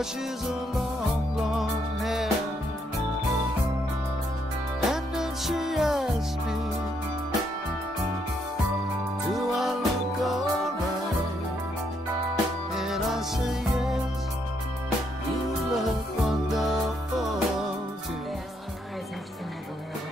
brushes her long, long hair. And then she asks me, Do I look alright? And I say, Yes, you look wonderful tonight. presents in the world.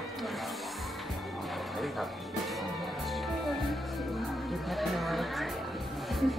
You have no idea.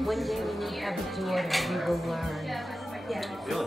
One day when you have a daughter, you will learn. Really?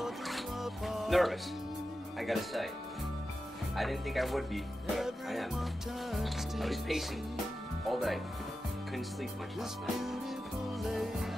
Nervous, I gotta say. I didn't think I would be, but I am. I was pacing all day. Couldn't sleep much last night.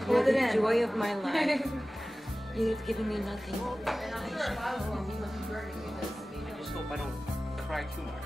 You're the joy of my life. You've given me nothing. I just hope I don't cry too much.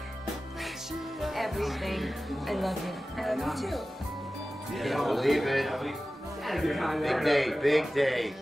Everything. I love you. I love you too. Can't believe it. Big day, big day.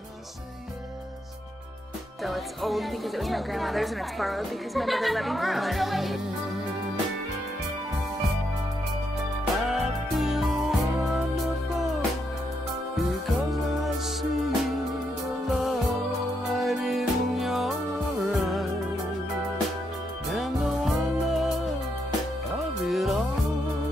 So it's old because it was my grandmother's and it's borrowed because my mother let me borrow it.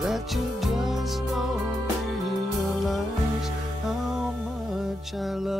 That you just don't realize how much I love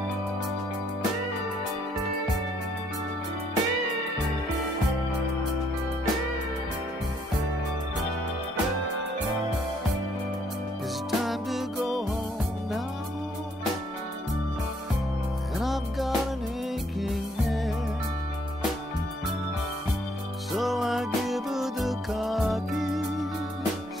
So I give her the car keys.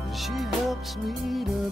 And she helps me to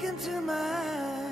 Look into my eyes,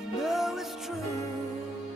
You know it's true.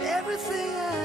Everything I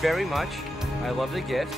very much. I love the gift.